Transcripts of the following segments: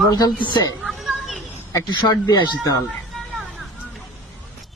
বল খেলতেছে একটু শর্ট দিয়ে আসি তাহলে।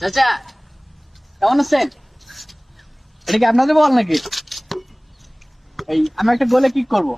চাচা কেমন আছেন? এটা কি আপনাদের বল নাকি? এই আমি একটা গোলে কিক করব।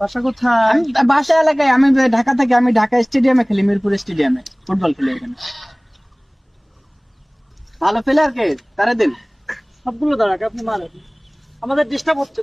বাসা কোথায়? বাসা এলাকায় আমি ঢাকা থেকে আমি ঢাকা স্টেডিয়ামে খেলি মিরপুর স্টেডিয়ামে ফুটবল খেলি এখানে। ভালো প্লেয়ার কে? তারা দিন। সবগুলো দাঁড়াক আপনি মারেন। আমাদের ডিস্টার্ব হচ্ছে।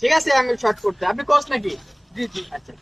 ঠিক আছে আমি শর্ট করতে। আপনি কোচ নাকি? জি জি। আচ্ছা।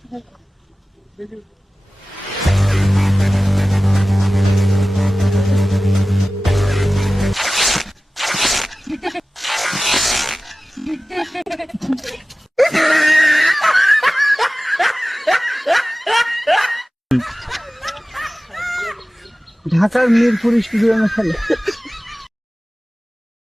ঢাকার মিরপুর স্টেডিয়ামে খেলে